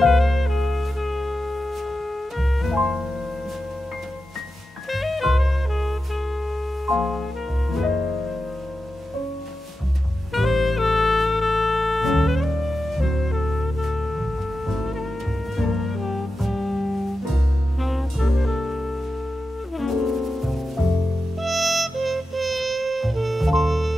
Bye.